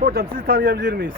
Hocam sizi tanıyabilir miyiz?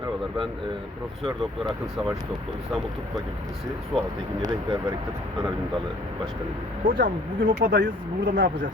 Merhabalar, ben e, Profesör Doktor Akın Savaş Toplu, İstanbul Tıp Fakültesi Sualtı Hekimliği ve Hiperbarik Tıp Anabilim Dalı Başkanıyım. Hocam bugün Hopa'dayız. Burada ne yapacağız?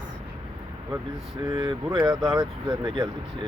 Ama biz e, buraya davet üzerine geldik. E,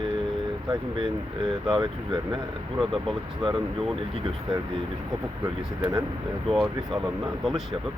Tayfun Bey'in e, daveti üzerine burada balıkçıların yoğun ilgi gösterdiği bir kopuk bölgesi denen e, doğal rif alanına dalış yapıp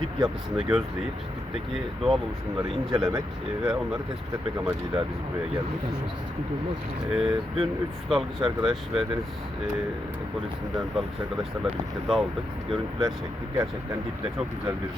dip yapısını gözleyip dipteki doğal oluşumları incelemek e, ve onları tespit etmek amacıyla biz buraya geldik. Ee, dün üç dalgıç arkadaş ve deniz e, polisinden dalgıç arkadaşlarla birlikte daldık. Görüntüler çektik. Gerçekten dipte çok güzel bir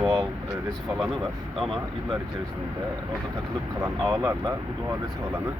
doğal e, resif alanı var. Ama yıllar içerisinde orada takılıp kalan ağlarla bu doğal resif alanı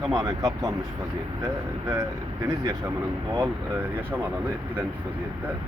tamamen kaplanmış vaziyette ve deniz yaşamının doğal e, yaşam alanı etkilenmiş vaziyette.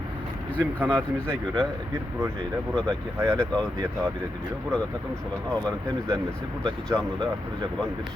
Bizim kanaatimize göre bir projeyle buradaki hayalet ağı diye tabir ediliyor. Burada takılmış olan ağların temizlenmesi buradaki canlılığı arttıracak olan bir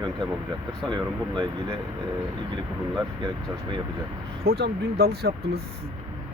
yöntem olacaktır. Sanıyorum bununla ilgili e, ilgili kurumlar gerekli çalışmayı yapacaktır. Hocam dün dalış yaptınız.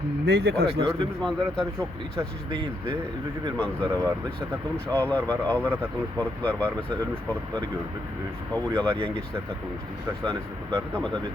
Neyle Orada karşılaştınız? gördüğümüz manzara tabii çok iç açıcı değildi. Üzücü bir manzara vardı. İşte takılmış ağlar var, ağlara takılmış balıklar var. Mesela ölmüş balıkları gördük. E, işte pavuryalar, yengeçler takılmıştı. Birkaç tanesini kurtardık ama tabii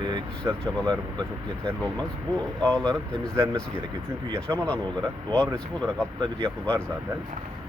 e, kişisel çabalar burada çok yeterli olmaz. Bu ağların temizlenmesi gerekiyor. Çünkü yaşam alanı olarak, doğal resif olarak altta bir yapı var zaten.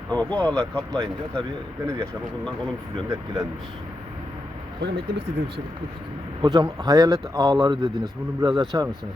Ama bu ağlar kaplayınca tabii deniz yaşamı bundan olumsuz yönde etkilenmiş. Hocam eklemek istediğim bir şey. Hocam hayalet ağları dediniz. Bunu biraz açar mısınız?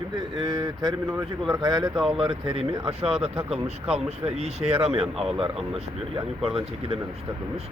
Şimdi e, terminolojik olarak hayalet ağları terimi aşağıda takılmış, kalmış ve iyi işe yaramayan ağlar anlaşılıyor. Yani yukarıdan çekilememiş, takılmış.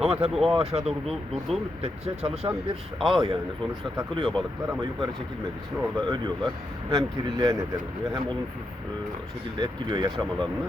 Ama tabii o ağ aşağıda durduğu, durduğu müddetçe çalışan bir ağ yani. Sonuçta takılıyor balıklar ama yukarı çekilmediği için orada ölüyorlar. Hem kirliliğe neden oluyor hem olumsuz e, şekilde etkiliyor yaşam alanını.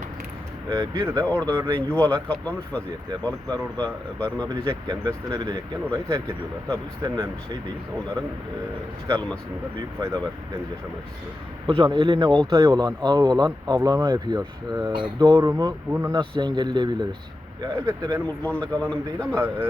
E, bir de orada örneğin yuvalar kaplanmış vaziyette. Balıklar orada barınabilecekken, beslenebilecekken orayı terk ediyorlar. Tabii istenilen bir şey değil. Onların e, çıkarılmasında büyük fayda var deniz yaşamı açısından. Hocam eline oltayı olan, ağı olan avlama yapıyor. Ee, doğru mu? Bunu nasıl engelleyebiliriz? Ya elbette benim uzmanlık alanım değil ama e,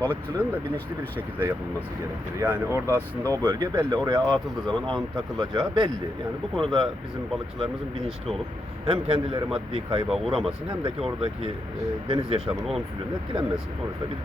balıkçılığın da bilinçli bir şekilde yapılması gerekir. Yani orada aslında o bölge belli. Oraya ağ atıldığı zaman ağın takılacağı belli. Yani bu konuda bizim balıkçılarımızın bilinçli olup hem kendileri maddi kayba uğramasın hem de ki oradaki e, deniz yaşamının olumsuz yönde etkilenmesin. Sonuçta bir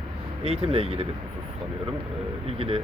eğitimle ilgili bir husus sanıyorum. E, ilgili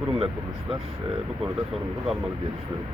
kurum ve kuruluşlar e, bu konuda sorumluluk almalı diye düşünüyorum.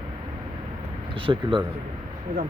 Teşekkürler. Hocam